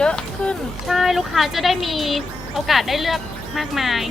เยอะขึ้น ใช่ลูกค้าจะได้มีโอกาสได้เลือกมากมาย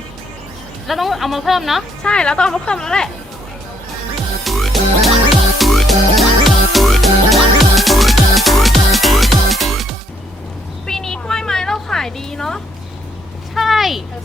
เราต้องเอามาเพิ่มเนาะใช่แล้วต้องเอามาเพิ่มแล้วแหละ ปีนี้กล้วยไม้เราขายดีเนาะใช่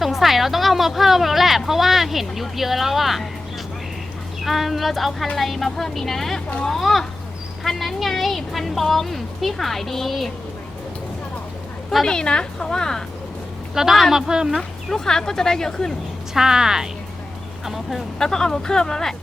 สงสัยเราต้องเอามาเพิ่มแล้วแหละ เพราะว่าเห็นยุบเยอะแล้วอะอ่าเราจะเอาพันธุ์อะไรมาเพิ่มดีนะอ๋อพันธุ์นั้นไงพันธุ์บอมที่ขายดี ก็ดีนะ เพราะว่าเราต้องเอามาเพิ่มเนาะลูกค้าก็จะได้เยอะขึ้น ใช่ เอามาเพิ่มเราต้องเอามาเพิ่มแล้วแหละ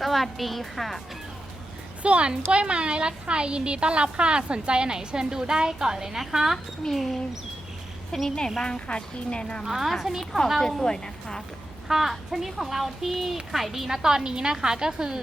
สวัสดีค่ะ ส่วนกล้วยไม้รักใครยินดีต้อนรับค่ะ สนใจอันไหนเชิญดูได้ก่อนเลยนะคะ มี ชนิดไหนบ้างคะที่แนะนำอ๋อนะคะชนิดของเรา สวยๆนะคะ ค่ะ ชนิดของเราที่ขายดีนะตอนนี้นะคะก็คือ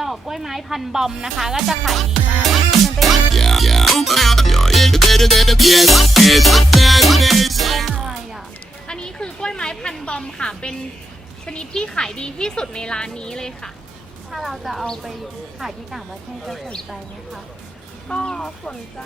ดอกกล้วยไม้พันบอมนะคะ ก็จะขายดีมากมันเป็นเป็นอะไรอะ อันนี้คือกล้วยไม้พันบอมค่ะ เป็นชนิดที่ขายดีที่สุดในร้านนี้เลยค่ะ ถ้าเราจะเอาไปขายที่ต่างประเทศจะสนใจไหมคะ ก็สนใจ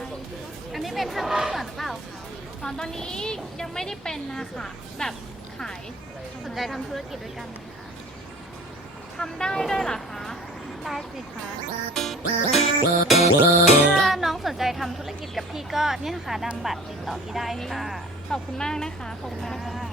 อันนี้เป็นทางการก่อนหรือเปล่าคะตอนตอนนี้ยังไม่ได้เป็นนะคะแบบขายสนใจทำธุรกิจด้วยกันไหมคะทำได้ด้วยเหรอคะ ได้สิคะถ้าน้องสนใจทำธุรกิจกับพี่ก็เนี่ยค่ะนำบัตรติดต่อพี่ได้ค่ะ ขอบคุณมากนะคะขอบคุณมากนะคะ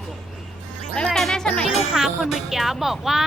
แล้วแต่หน้าฉันไหมที่ลูกค้าคนเมื่อกี้บอกว่า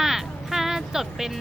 ถ้าจดเป็น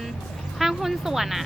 ห้างหุ้นส่วนอะ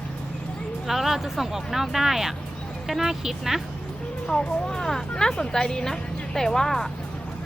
แล้วเราจะส่งออกนอกได้อะ ก็น่าคิดนะเขาเพราะว่าน่าสนใจดีนะ แต่ว่า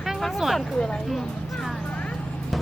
ห้างข้าหุ้งนส่ส่ววนนคืออะไรอืมใช่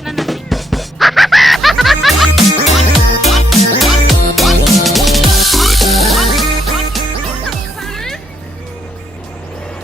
นั่นน่ะสิ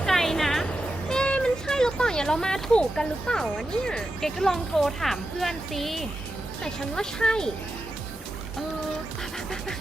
ใจนะเอ๊ะมันใช่หรือเปล่าอย่าเรามาถูกกันหรือเปล่าวะเนี่ย แกก็ลองโทรถามเพื่อนสิแต่ฉันว่าใช่ เออถู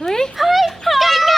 เฮ้ย เฮ้ยแกแก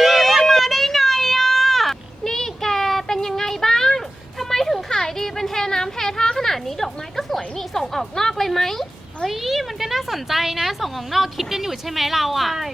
ดีมาได้ไงอะ นี่แกเป็นยังไงบ้าง ทำไมถึงขายดีเป็นเทน้ำเทท่าขนาดนี้ดอกไม้ก็สวยนี่ส่งออกนอกเลยไหมเฮ้ย มันก็น่าสนใจนะ ส่งออกนอกคิดกันอยู่ใช่ไหมเราอะ ใช่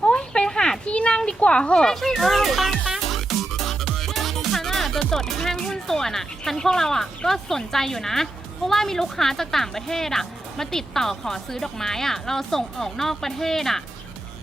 โอ้ยไปหาที่นั่งดีกว่าเหอะ ใช่ใช่ใชไปไปฉันอะจะจดห้างหุ้นส่วนอะฉันพวกเราอะก็สนใจอยู่นะ เพราะว่ามีลูกค้าจากต่างประเทศอะ มาติดต่อขอซื้อดอกไม้อะ เราส่งออกนอกประเทศอะ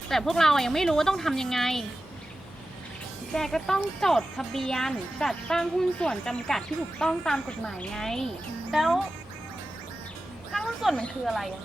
แต่พวกเราอะยังไม่รู้ว่าต้องทำยังไง แกก็ต้องจดทะเบียน จัดตั้งหุ้นส่วนจำกัดที่ถูกต้องตามกฎหมายไง แล้วข้างหุ้นส่วนมันคืออะไรอะ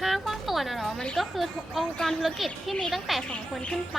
ห้างหุ้นส่วนอะเนาะมันก็คือองค์กรธุรกิจที่มีตั้งแต่สองคนขึ้นไป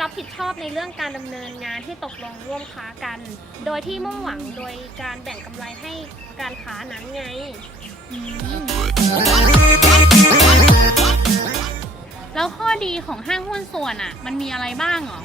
รับผิดชอบในเรื่องการดำเนินงานที่ตกลงร่วมค้ากัน โดยที่มุ่งหวังโดยการแบ่งกำไรให้การค้านั้นไง แล้วข้อดีของห้างหุ้นส่วนอะ มันมีอะไรบ้างหรอ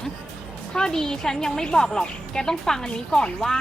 ข้อดีฉันยังไม่บอกหรอก แกต้องฟังอันนี้ก่อนว่า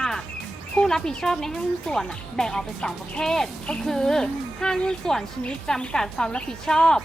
ผู้รับผิดชอบในห้างหุ้นส่วนอะแบ่งออกเป็นสองประเภท ก็คือห้างหุ้นส่วนชนิดจำกัดความรับผิดชอบ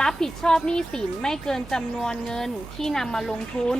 รับผิดชอบหนี้สินไม่เกินจำนวนเงินที่นำมาลงทุน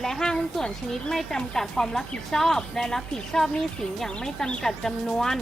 และห้างหุ้นส่วนชนิดไม่จำกัดความรับผิดชอบ และรับผิดชอบหนี้สินอย่างไม่จำกัดจำนวน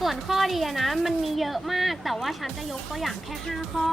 ส่วนข้อดีนะ มันมีเยอะมาก แต่ว่าฉันจะยกตัวอย่างแค่ 5 ข้อ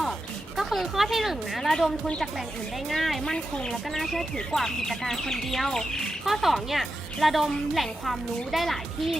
ก็คือข้อที่1นะระดมทุนจากแหล่งอื่นได้ง่าย มั่นคงแล้วก็น่าเชื่อถือกว่ากิจการคนเดียว ข้อ2เนี่ยระดมแหล่งความรู้ได้หลายที่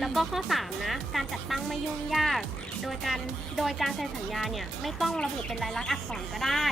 แล้วก็ข้อ3นะการจัดตั้งไม่ยุ่งยาก โดยการโดยการเซ็นสัญญาเนี่ยไม่ต้องระบุเป็นลายลักษณ์อักษรก็ได้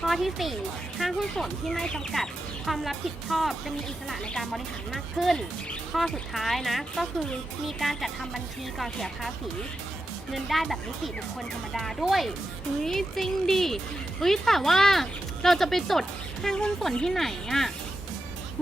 ข้อที่ 4 ห้างหุ้นส่วนที่ไม่จำกัดความรับผิดชอบจะมีอิสระในการบริหารมากขึ้น ข้อสุดท้ายนะ ก็คือมีการจัดทำบัญชีก่อนเสียภาษีเงินได้แบบนิติบุคคลธรรมดาด้วย อุ้ยจริงดิอุ้ยแต่ว่าเราจะไปจดห้างหุ้นส่วนที่ไหนอะ่ะ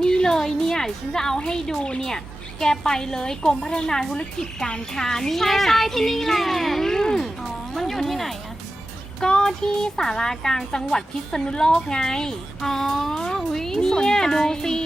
นี่เลยเนี่ยเดี๋ยวฉันจะเอาให้ดูเนี่ย แกไปเลยกรมพัฒนาธุรกิจการค้าเนี่ยใช่ใช่ที่นี่แหละ อืม มันอยู่ที่ไหนอะ ก็ที่สารากลางจังหวัดพิษณุโลกไง อ๋อ อุ้ยสนเนี่ยใจดูสิ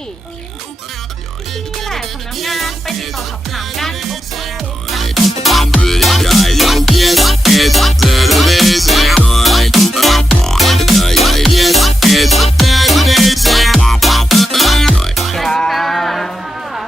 ที่นี่แหละสำนักงานไปติดต่อสอบถามกันครับ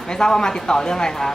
ไม่ทราบว่ามาติดต่อเรื่องอะไรครับ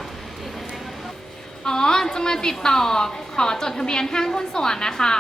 อ๋อ จะมาติดต่อขอจดทะเบียนห้างหุ้นส่วนนะคะ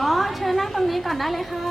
อ๋อเชิญนั่งตรงนี้ก่อนได้เลยค่ะ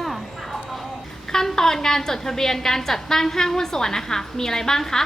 ขั้นตอนการจดทะเบียนการจัดตั้งห้างหุ้นส่วนนะคะ มีอะไรบ้างคะ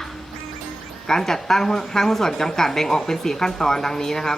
การจัดตั้งห้างหุ้นส่วนจำกัดแบ่งออกเป็น 4 ขั้นตอนดังนี้นะครับ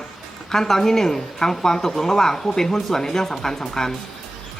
ขั้นตอนที่ 1ทำความตกลงระหว่างผู้เป็นหุ้นส่วนในเรื่องสำคัญสำคัญ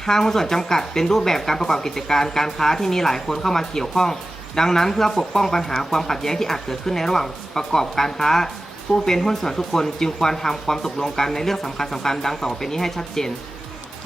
ห้างหุ้นส่วนจำกัดเป็นรูปแบบการประกอบกิจการการค้าที่มีหลายคนเข้ามาเกี่ยวข้อง ดังนั้นเพื่อปกป้องปัญหาความขัดแย้งที่อาจเกิดขึ้นในระหว่างประกอบการค้า ผู้เป็นหุ้นส่วนทุกคนจึงควรทำความตกลงกันในเรื่องสำคัญสำคัญดังต่อไปนี้ให้ชัดเจน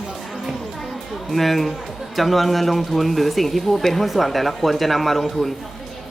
1. จำนวนเงินลงทุนหรือสิ่งที่ผู้เป็นหุ้นส่วนแต่ละคนจะนำมาลงทุน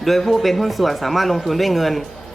โดยผู้เป็นหุ้นส่วนสามารถลงทุนด้วยเงิน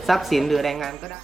ทรัพย์สินหรือแรงงานก็ได้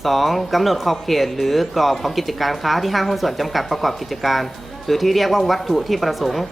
2. กำหนดขอบเขตหรือกรอบของกิจการค้าที่ห้างหุ้นส่วนจำกัดประกอบกิจการ หรือที่เรียกว่าวัตถุที่ประสงค์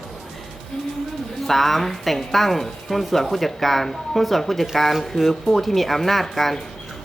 3. แต่งตั้งหุ้นส่วนผู้จัดการ หุ้นส่วนผู้จัดการคือผู้ที่มีอำนาจการ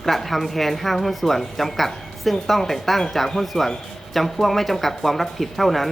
กระทำแทนห้างหุ้นส่วนจำกัด ซึ่งต้องแต่งตั้งจากหุ้นส่วนจำพวกไม่จำกัดความรับผิดเท่านั้น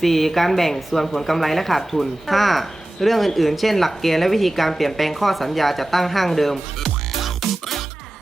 4. การแบ่งส่วนผลกำไรและขาดทุน 5. เรื่องอื่นๆ เช่น หลักเกณฑ์และวิธีการเปลี่ยนแปลงข้อสัญญาจะตั้งห้างเดิม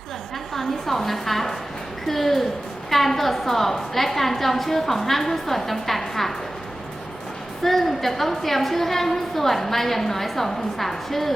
ส่วนขั้นตอนที่ 2 นะคะ คือการตรวจสอบและการจองชื่อของห้างหุ้นส่วนจำกัดค่ะ ซึ่งจะต้องเตรียมชื่อห้างหุ้นส่วนมาอย่างน้อย 2-3 ชื่อ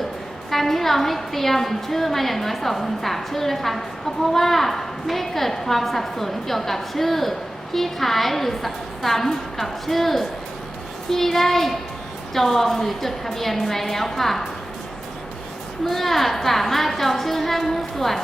การที่เราให้เตรียมชื่อมาอย่างน้อย 2-3 ชื่อนะคะ ก็เพราะว่าไม่ให้เกิดความสับสนเกี่ยวกับชื่อที่ขายหรือ ซ้ำกับชื่อ ที่ได้จองหรือจดทะเบียนไว้แล้วค่ะ เมื่อสามารถจองชื่อห้างหุ้นส่วน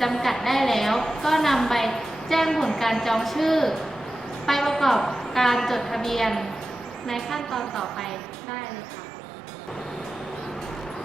จำกัดได้แล้ว ก็นำไปแจ้งผลการจองชื่อ ไปประกอบการจดทะเบียนในขั้นตอนต่อไปได้เลยค่ะ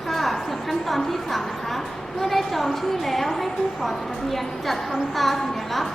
ค่ะส่วนขั้นตอนที่ 3 นะคะ เมื่อได้จองชื่อแล้วให้ผู้ขอจดทะเบียนจัดทำตาสัญลักษณ์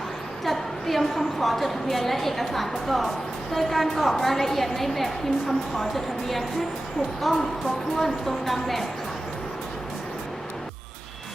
เตรียมคำขอจดทะเบียนและเอกสารประกอบ โดยการกรอกรายละเอียดในแบบพิมพ์คำขอจดทะเบียนให้ถูกต้องครบถ้วนตรงตามแบบค่ะ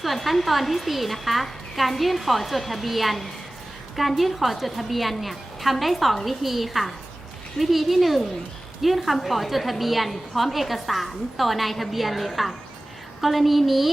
ส่วนขั้นตอนทีสี่ 4 นะคะ การยื่นขอจดทะเบียน การยื่นขอจดทะเบียนเนี่ยทำได้ 2 วิธีค่ะ วิธีที่ 1 ยื่นคำขอจดทะเบียน พร้อมเอกสารต่อนายทะเบียนเลยค่ะ กรณีนี้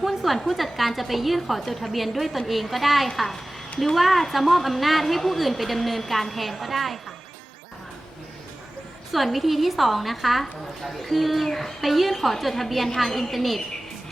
หุ้นส่วนผู้จัดการจะไปยื่นขอจดทะเบียนด้วยตนเองก็ได้ค่ะ หรือว่าจะมอบอำนาจให้ผู้อื่นไปดำเนินการแทนก็ได้ค่ะ ส่วนวิธีที่ 2 นะคะ คือไปยื่นขอจดทะเบียนทางอินเทอร์เน็ต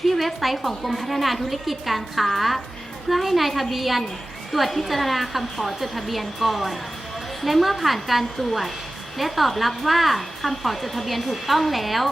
ที่เว็บไซต์ของกรมพัฒนาธุรกิจการค้า เพื่อให้นายทะเบียน ตรวจพิจารณาคำขอจดทะเบียนก่อน และเมื่อผ่านการตรวจ และตอบรับว่าคำขอจดทะเบียนถูกต้องแล้ว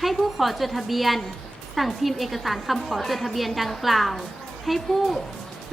ให้ผู้ขอจดทะเบียน สั่งพิมพ์เอกสารคำขอจดทะเบียนดังกล่าว ให้ผู้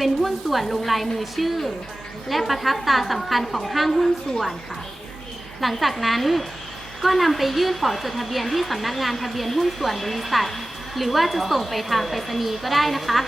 เป็นหุ้นส่วนลงลายมือชื่อ และประทับตราสำคัญของห้างหุ้นส่วนค่ะ หลังจากนั้นก็นำไปยื่นขอจดทะเบียนที่สำนักงานทะเบียนหุ้นส่วนบริษัท หรือว่าจะส่งไปทางไปรษณีย์ก็ได้นะคะ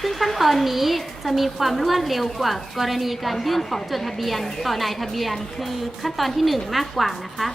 ซึ่งขั้นตอนนี้จะมีความรวดเร็วกว่ากรณีการยื่นขอจดทะเบียนต่อนายทะเบียน คือขั้นตอนที่ 1 มากกว่านะคะ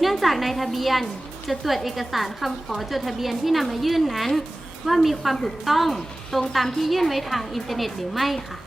เนื่องจากนายทะเบียนจะตรวจเอกสารคำขอจดทะเบียนที่นำมายื่นนั้น ว่ามีความถูกต้องตรงตามที่ยื่นไว้ทางอินเทอร์เน็ตหรือไม่ค่ะ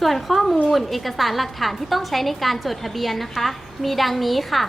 ส่วนข้อมูลเอกสารหลักฐานที่ต้องใช้ในการจดทะเบียนนะคะ มีดังนี้ค่ะ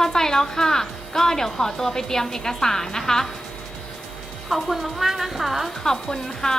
เข้าใจแล้วค่ะ ก็เดี๋ยวขอตัวไปเตรียมเอกสารนะคะ ขอบคุณมาก ๆ นะคะ ขอบคุณค่ะ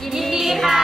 ยินดีค่ะ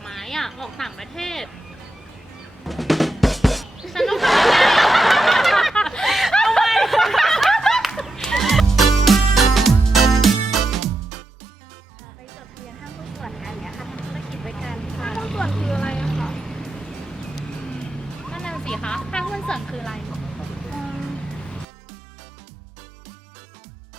อกไม้อะ ออกต่างประเทศ ฉันต้องทำ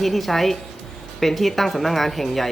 ที่ที่ใช้เป็นที่ตั้งสำนักงงานแห่งใหญ่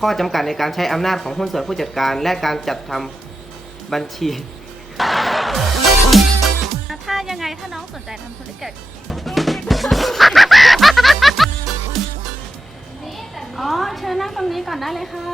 ข้อจำกัดในการใช้อำนาจของหุ้นส่วนผู้จัดการ และการจัดทำบัญชี ถ้ายังไงถ้าน้องสนใจทำธุรกิจอ๋อ เชิญนั่งตรงนี้ก่อนได้เลยค่ะ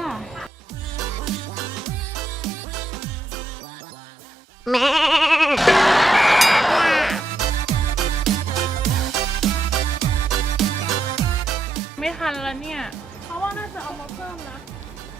ไม่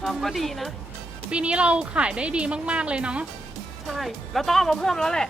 เพิ่มก็ดีนะ ปีนี้เราขายได้ดีมาก ๆ เลยเนาะ ใช่ เราต้องเอามาเพิ่มแล้วแหละ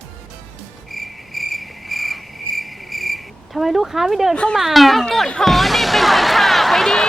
ทำไมลูกค้าไม่เดินเข้ามา กดพอนี่เป็นฉากๆไปดิ